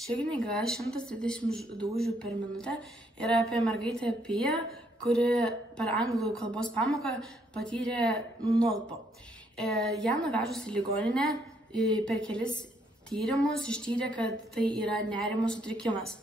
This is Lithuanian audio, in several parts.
Ši knyga 130 dūžių per minutę yra apie mergaitę Piją, kuri per anglų kalbos pamoką patyrė nulpo. E, ją nuvežus į ligoninę per kelis tyrimus ištyrė, kad tai yra nerimo sutrikimas.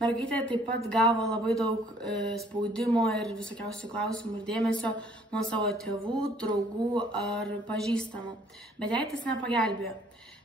Mergaitė taip pat gavo labai daug e, spaudimo ir visokiausių klausimų ir dėmesio nuo savo tėvų, draugų ar pažįstamų, bet jai tas nepagelbėjo.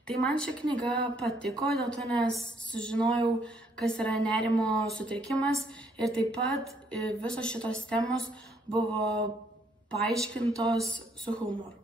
Tai man ši knyga patiko, dėl to nes sužinojau, kas yra nerimo sutrikimas ir taip pat e, visos šitos temos buvo paaiškintos su humoru.